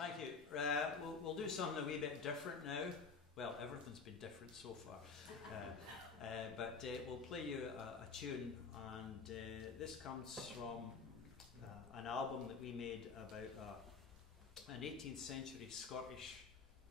Thank you. Uh, we'll, we'll do something a wee bit different now. Well, everything's been different so far. Uh, uh, but uh, we'll play you a, a tune, and uh, this comes from uh, an album that we made about an 18th century Scottish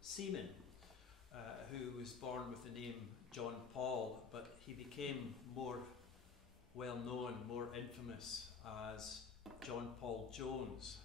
seaman uh, who was born with the name John Paul, but he became more well known, more infamous as John Paul Jones.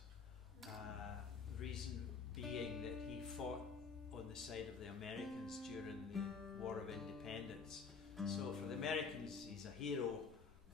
Uh, reason being that he fought on the side of the Americans during the War of Independence. So for the Americans, he's a hero.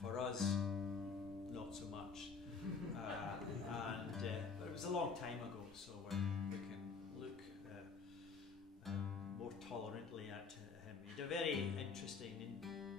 For us, not so much. Uh, and uh, but it was a long time ago, so we can look uh, uh, more tolerantly at him. He had a very interesting, in,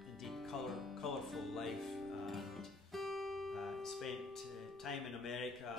indeed color, colourful life, and uh, spent uh, time in America,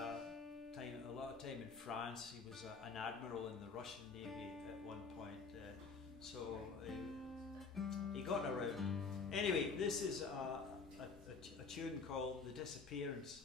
time a lot of time in France. He was a, an admiral in the Russian Navy at one point, uh, so he got around. Anyway, this is a, a, a, tune called "The Disappearance,"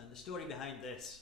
and the story behind this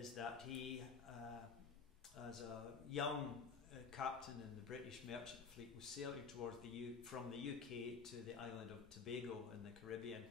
is that he, uh, as a young uh, captain in the British merchant fleet, was sailing towards the U- from the UK to the island of Tobago in the Caribbean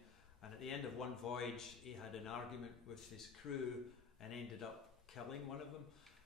and at the end of one voyage, he had an argument with his crew and ended up killing one of them.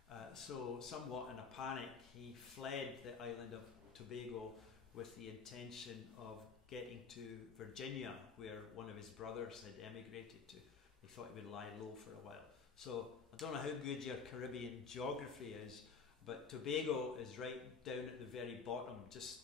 Uh, so, somewhat in a panic, he fled the island of Tobago with the intention of getting to Virginia, where one of his brothers had emigrated to. He thought he would lie low for a while. So, I don't know how good your Caribbean geography is, but Tobago is right down at the very bottom, just,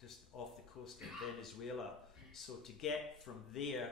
just off the coast of Venezuela. So to get from there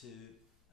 to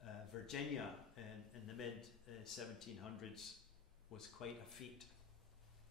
uh, Virginia in, in the mid uh, 1700s was quite a feat.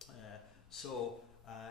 Uh, so uh,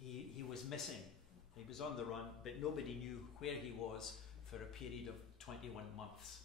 he, he was missing. He was on the run, but nobody knew where he was for a period of 21 months.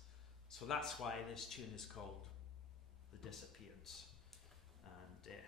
So that's why this tune is called The Disappearance. And uh,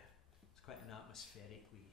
it's quite an atmospheric wee